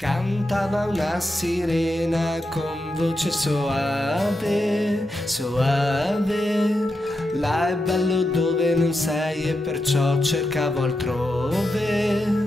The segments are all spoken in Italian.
Cantava una sirena con voce soave, soave. Là è bello dove non sei e perciò cercavo altrove.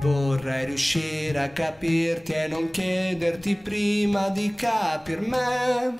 Vorrei riuscire a capirti e non chiederti prima di capir me.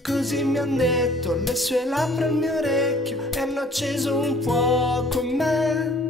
Così mi han detto le sue labbra al mio orecchio e hanno acceso un fuoco in me.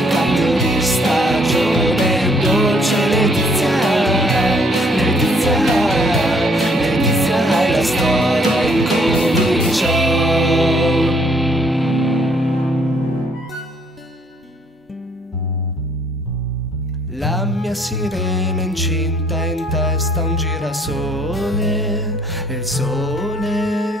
La mia sirena incinta in testa un girasole il sole,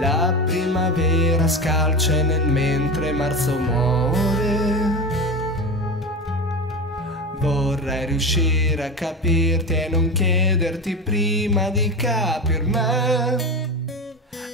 la primavera scalce nel mentre marzo muore. Vorrei riuscire a capirti e non chiederti prima di capir me.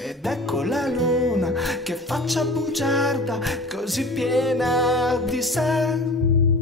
Ed ecco la luna che faccia bugiarda, così piena di sé.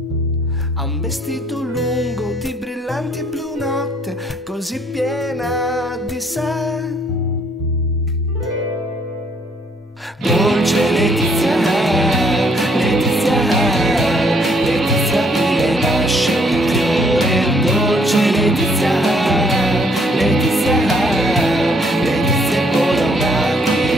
Ha un vestito lungo di brillanti blu notte, così piena di sé.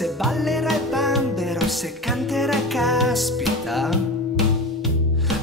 Se ballerai bambero, se canterai caspita.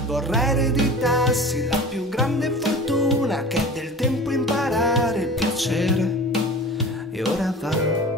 Vorrei ereditassi la più grande fortuna che è del tempo imparare il piacere. E ora va.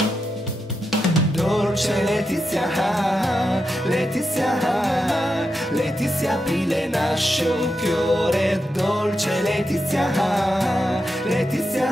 Dolce Letizia, Letizia, Letizia aprile nasce un fiore. Dolce Letizia, Letizia,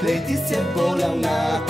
Letizia vola un aquilone. Dolce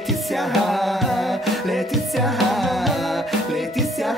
Letizia, Letizia, Letizia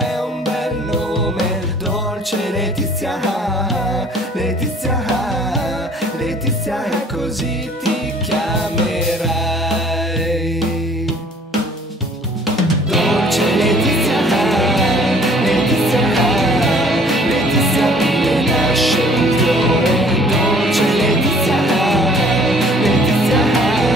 è un bel nome. Dolce Letizia, Letizia, Letizia è così.